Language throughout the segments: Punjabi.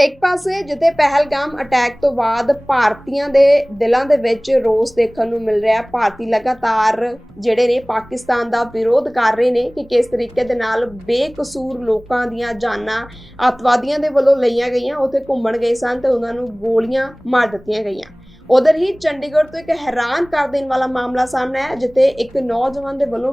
ਇੱਕ ਪਾਸੇ ਜਿੱਥੇ ਪਹਿਲਗਾਮ ਅਟੈਕ ਤੋਂ ਬਾਅਦ ਭਾਰਤੀਆਂ ਦੇ ਦਿਲਾਂ ਦੇ ਵਿੱਚ ਰੋਸ ਦੇਖਣ ਨੂੰ ਮਿਲ ਰਿਹਾ, ਭਾਰਤੀ ਲਗਾਤਾਰ ਜਿਹੜੇ ਨੇ ਪਾਕਿਸਤਾਨ ਦਾ ਵਿਰੋਧ ਕਰ ਰਹੇ ਨੇ ਕਿ ਕਿਸ ਤਰੀਕੇ ਦੇ ਨਾਲ ਬੇਕਸੂਰ ਲੋਕਾਂ ਦੀਆਂ ਜਾਨਾਂ ਅੱਤਵਾਦੀਆਂ ਦੇ ਵੱਲੋਂ ਲਈਆਂ ਗਈਆਂ, ਉੱਥੇ ਘੁੰਮਣ ਗਏ ਸਨ ਤੇ ਉਹਨਾਂ ਨੂੰ ਗੋਲੀਆਂ ਮਾਰ ਦਿੱਤੀਆਂ ਗਈਆਂ। ਉਧਰ ਹੀ ਚੰਡੀਗੜ੍ਹ ਤੋਂ ਇੱਕ ਹੈਰਾਨ ਕਰ ਦੇਣ ਵਾਲਾ ਮਾਮਲਾ ਸਾਹਮਣੇ ਆਇਆ, ਜਿੱਥੇ ਇੱਕ ਨੌਜਵਾਨ ਦੇ ਵੱਲੋਂ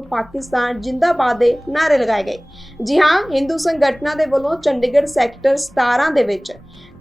ਪਾਕਿਸਤਾਨ ਜਿੰਦਾਬਾਦ ਦੇ ਨਾਅਰੇ ਲਗਾਏ ਗਏ। ਜੀ ਹਾਂ, ਹਿੰਦੂ ਸੰਗਠਨਾਂ ਦੇ ਵੱਲੋਂ ਚੰਡੀਗੜ੍ਹ ਸੈਕਟਰ 17 ਦੇ ਵਿੱਚ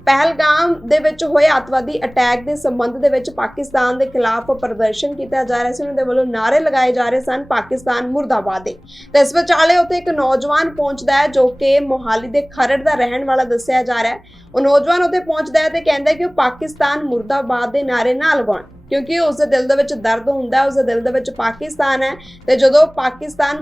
ਪਹਿਲਗਾਮ ਦੇ ਵਿੱਚ ਹੋਏ ਅੱਤਵਾਦੀ ਅਟੈਕ ਦੇ ਸੰਬੰਧ ਦੇ ਵਿੱਚ ਪਾਕਿਸਤਾਨ ਦੇ ਖਿਲਾਫ ਪ੍ਰਦਰਸ਼ਨ ਕੀਤਾ ਜਾ ਰਿਹਾ ਸੀ। ਉਹਨਾਂ ਦੇ ਵੱਲੋਂ ਨਾਅਰੇ ਲਗਾਏ ਜਾ ਰਹੇ ਸਨ ਪਾਕਿਸਤਾਨ ਮੁਰਦਾਬਾਦ ਦੇ। ਤੇ ਇਸ ਵਿਚਾਲੇ ਉੱਥੇ ਇੱਕ ਨੌਜਵਾਨ ਪਹੁੰਚਦਾ ਹੈ ਜੋ ਕਿ ਮੋਹਾਲੀ ਦੇ ਖਰੜ ਦਾ ਰਹਿਣ ਵਾਲਾ ਦੱਸਿਆ ਜਾ ਰਿਹਾ ਹੈ। ਉਹ ਨੌਜਵਾਨ ਉੱਥੇ ਪਹੁੰਚਦਾ ਹੈ ਤੇ ਕਹਿੰਦਾ ਹੈ ਕਿ ਉਹ ਪਾਕਿਸਤਾਨ ਮੁਰਦਾਬਾਦ ਦੇ ਨਾਅਰੇ ਨਾ ਲਗਾਉਣ। ਕਿਉਂਕਿ ਉਸ ਦੇ ਦਿਲ ਦੇ ਵਿੱਚ ਦਰਦ ਹੁੰਦਾ ਹੈ ਉਸ ਦੇ ਦਿਲ ਦੇ ਵਿੱਚ ਪਾਕਿਸਤਾਨ ਹੈ ਤੇ ਜਦੋਂ ਪਾਕਿਸਤਾਨ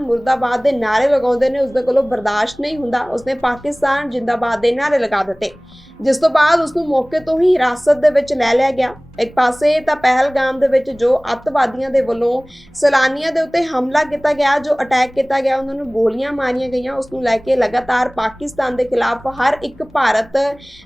ਮੁਰਦਾਬਾਦ ਦੇ ਨਾਅਰੇ ਲਗਾਉਂਦੇ ਨੇ ਉਸ ਦੇ ਕੋਲੋਂ ਬਰਦਾਸ਼ਤ ਨਹੀਂ ਹੁੰਦਾ, ਉਸਨੇ ਪਾਕਿਸਤਾਨ ਜਿੰਦਾਬਾਦ ਦੇ ਨਾਅਰੇ ਲਗਾ ਦਿੱਤੇ ਜਿਸ ਤੋਂ ਬਾਅਦ ਉਸ ਨੂੰ ਮੌਕੇ ਤੋਂ ਹੀ ਹਿਰਾਸਤ ਦੇ ਵਿੱਚ ਲੈ ਲਿਆ ਗਿਆ ਇੱਕ ਪਾਸੇ ਤਾਂ ਪਹਿਲਗਾਮ ਦੇ ਵਿੱਚ ਜੋ ਅੱਤਵਾਦੀਆਂ ਦੇ ਵੱਲੋਂ ਸੈਲਾਨੀਆਂ ਦੇ ਉੱਤੇ ਹਮਲਾ ਕੀਤਾ ਗਿਆ, ਜੋ ਅਟੈਕ ਕੀਤਾ ਗਿਆ, ਉਹਨਾਂ ਨੂੰ ਗੋਲੀਆਂ ਮਾਰੀਆਂ ਗਈਆਂ ਉਸ ਨੂੰ ਲੈ ਕੇ ਲਗਾਤਾਰ ਪਾਕਿਸਤਾਨ ਦੇ ਖਿਲਾਫ ਹਰ ਇੱਕ ਭਾਰਤ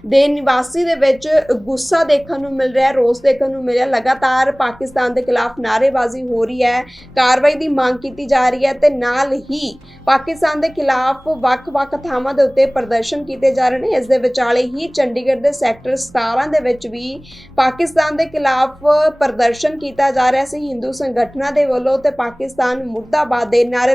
ਦੇ ਨਿਵਾਸੀ ਦੇ ਵਿੱਚ ਗੁੱਸਾ ਦੇਖਣ ਨੂੰ ਮਿਲ ਰਿਹਾ, ਰੋਸ ਦੇਖਣ ਨੂੰ ਮਿਲ ਰਿਹਾ ਹੈ। ਲਗਾਤਾਰ ਪਾਕਿਸਤਾਨ ਦੇ ਖਿਲਾਫ ਨਾਅਰੇਬਾਜ਼ੀ ਹੋ ਰਹੀ ਹੈ, ਕਾਰਵਾਈ ਦੀ ਮੰਗ ਕੀਤੀ ਜਾ ਰਹੀ ਹੈ ਤੇ ਨਾਲ ਹੀ ਪਾਕਿਸਤਾਨ ਦੇ ਖਿਲਾਫ ਵੱਖ-ਵੱਖ ਥਾਵਾਂ ਦੇ ਉੱਤੇ ਪ੍ਰਦਰਸ਼ਨ ਕੀਤੇ ਜਾ ਰਹੇ ਨੇ। ਇਸ ਦੇ ਵਿਚਾਲੇ ਹੀ ਚੰਡੀਗੜ੍ਹ ਦੇ ਸੈਕਟਰ 17 ਦੇ ਵਿੱਚ ਵੀ ਪਾਕਿਸਤਾਨ ਦੇ ਖਿਲਾਫ ਪ੍ਰਦਰਸ਼ਨ ਕੀਤਾ ਜਾ ਰਿਹਾ ਸੀ। ਹਿੰਦੂ ਸੰਗਠਨਾਂ ਦੇ ਵੱਲੋਂ ਤੇ ਪਾਕਿਸਤਾਨ ਮੁਰਦਾਬਾਦ ਦੇ ਨਾਅਰੇ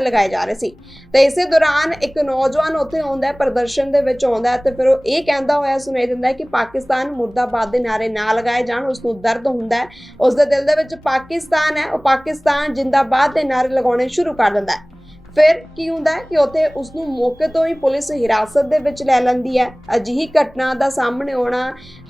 ਲਗਾਏ ਜਾ ਰਹੇ ਸੀ। ਤੇ ਇਸੇ ਦੌਰਾਨ ਇੱਕ ਨੌਜਵਾਨ ਉੱਥੇ ਆਉਂਦਾ ਹੈ, ਪ੍ਰਦਰਸ਼ਨ ਦੇ ਵਿੱਚ ਆਉਂਦਾ ਹੈ ਤੇ ਫਿਰ ਉਹ ਇਹ ਕਹਿੰਦਾ ਹੋਇਆ, ਸੁਣਾਈ ਦਿੰਦਾ ਹੈ ਕਿ ਪਾਕਿਸਤਾਨ ਮੁਰਦਾਬਾਦ ਦੇ ਨਾਅਰੇ ਨਾ ਲਗਾਏ ਜਾਣ ਉਸ ਨੂੰ ਦਰਦ ਹੁੰਦਾ ਹੈ। ਉਸ ਦੇ ਦਿਲ ਦੇ ਵਿੱਚ ਪਾਕਿਸਤਾਨ ਹੈ, ਉਹ ਪਾਕਿਸਤਾਨ ਜਿੰਦਾਬਾਦ ਦੇ ਨਾਅਰੇ ਲਗਾਉਣੇ ਸ਼ੁਰੂ ਕਰ ਦਿੰਦਾ ਹੈ। ਫਿਰ ਕੀ ਹੁੰਦਾ ਹੈ ਕਿ ਉੱਥੇ ਉਸ ਨੂੰ ਮੌਕੇ ਤੋਂ ਹੀ ਪੁਲਿਸ ਹਿਰਾਸਤ ਦੇ ਵਿੱਚ ਲੈ ਲੈਂਦੀ ਹੈ। ਅਜਿਹੀ ਘਟਨਾ ਦਾ ਸਾਹਮਣੇ ਆਉਣਾ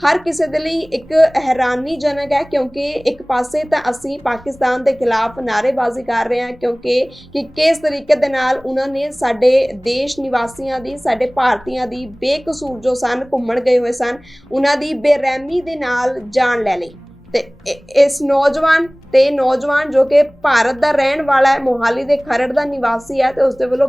ਹਰ ਕਿਸੇ ਦੇ ਲਈ ਇੱਕ ਹੈਰਾਨੀਜਨਕ ਹੈ, ਕਿਉਂਕਿ ਇੱਕ ਪਾਸੇ ਤਾਂ ਅਸੀਂ ਪਾਕਿਸਤਾਨ ਦੇ ਖਿਲਾਫ ਨਾਅਰੇਬਾਜ਼ੀ ਕਰ ਰਹੇ ਹਾਂ, ਕਿਉਂਕਿ ਕਿ ਕਿਸ ਤਰੀਕੇ ਦੇ ਨਾਲ ਉਹਨਾਂ ਨੇ ਸਾਡੇ ਦੇਸ਼ ਨਿਵਾਸੀਆਂ ਦੀ, ਸਾਡੇ ਭਾਰਤੀਆਂ ਦੀ ਬੇਕਸੂਰ ਜੋ ਸਨ, ਘੁੰਮਣ ਗਏ ਹੋਏ ਸਨ, ਉਹਨਾਂ ਦੀ ਬੇਰਹਿਮੀ ਦੇ ਨਾਲ ਜਾਨ ਲੈ ਲਈ। ਤੇ ਇਸ ਨੌਜਵਾਨ ਤੇ ਨੌਜਵਾਨ ਜੋ ਕਿ ਭਾਰਤ ਦਾ ਰਹਿਣ ਵਾਲਾ ਹੈ, ਮੋਹਾਲੀ ਦੇ ਖਰੜ ਦਾ ਨਿਵਾਸੀ ਹੈ ਤੇ ਉਸ ਦੇ ਵੱਲੋਂ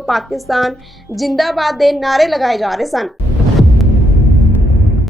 ਪਾਕਿਸਤਾਨ ਜਿੰਦਾਬਾਦ ਦੇ ਨਾਅਰੇ ਲਗਾਏ ਜਾ ਰਹੇ ਸਨ।